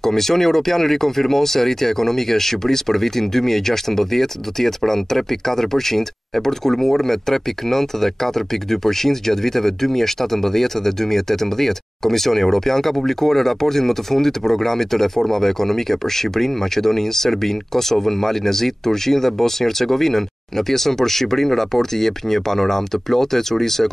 Komisioni Europian rikonfirmon se rritja ekonomike e Shqipërisë për vitin dy mijë e gjashtëmbëdhjetë do të jetë pranë tre pikë katër për qind e për të kulmuar me tre pikë nëntë dhe katër pikë dy për qind gjatë viteve dy mijë e shtatëmbëdhjetë dhe dy mijë e tetëmbëdhjetë. Komisioni Europian ka publikuar raportin më të fundit të programit të reformave ekonomike për Shqipërinë, Maqedoninë, Serbinë, Kosovën, Malin e Zi, Turqinë dhe Bosnjë-Hercegovinën. Në pjesën për Shqipërinë, raporti jep një panoramë të plotë të ecurisë së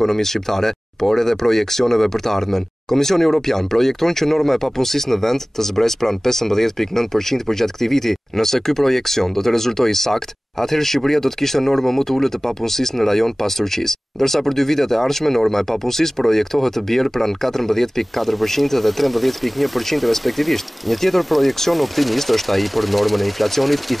ekonomisë shqiptare, por edhe projeksioneve për të ardhmen. Komisioni Europian projekton që norma e papunësisë në vend të zbresë pranë pesëmbëdhjetë pikë nëntë për qind përgjatë këtij viti. Nëse ky projeksion do të rezultojë i saktë, atëherë Shqipëria do të kishte normë më të ulët të papunësisë në rajon pas Turqisë. Ndërsa për dy vitet e ardhshme norma e papunësisë projektohet të bjerë pranë katërmbëdhjetë pikë katër për qind dhe trembëdhjetë pikë një për qind respektivisht. Një tjetër projeksion optimist është ai për normën e inflacionit, i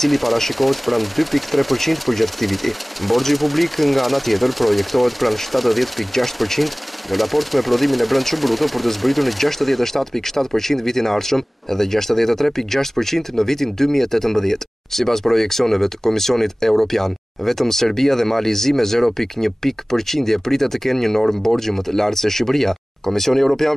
cili parashikohet pranë dy pikë tre për qind përgjatë këtij viti. Borxhi publik, nga ana tjetër, projektohet pranë shtatëdhjetë pikë gjashtë për qind, në raport me prodhimin e brendshëm bruto për të zbritur në gjashtëdhjetë e shtatë pikë shtatë për qind vitin e ardhshëm dhe gjashtëdhjetë e tre pikë gjashtë për qind në vitin dy mijë e tetëmbëdhjetë. Sipas projeksioneve të Komisionit Europian, vetëm Serbia dhe Mali i Zi me zero pikë një pikë përqindje pritet të kenë një normë borxhi më të lartë se Shqipëria. Komisioni Europian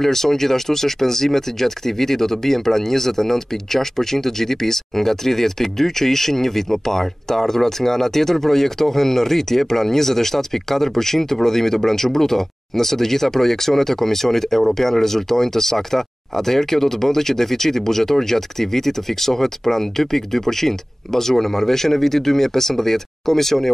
vlerëson gjithashtu se shpenzimet gjatë këtij viti do të bien pranë njëzet e nëntë pikë gjashtë për qind të GDP-së nga tridhjetë pikë dy që ishin një vit më parë. Të ardhurat nga ana tjetër projektohen në rritje, pranë njëzet e shtatë pikë katër për qind të prodhimit të brendshëm bruto. Nëse të gjitha projeksionet e Komisionit Europian rezultojnë të sakta, atëherë kjo do të bënte që deficiti buxhetor gjatë këtij viti të fiksohet pranë dy pikë dy për qind. Bazuar në marrëveshjen e vitit dy mijë e pesëmbëdhjetë, Komisioni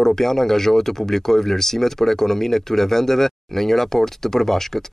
Europian angazhohet të publikojë vlerësimet për ekonominë e këtyre vendeve në një raport të përbashkët.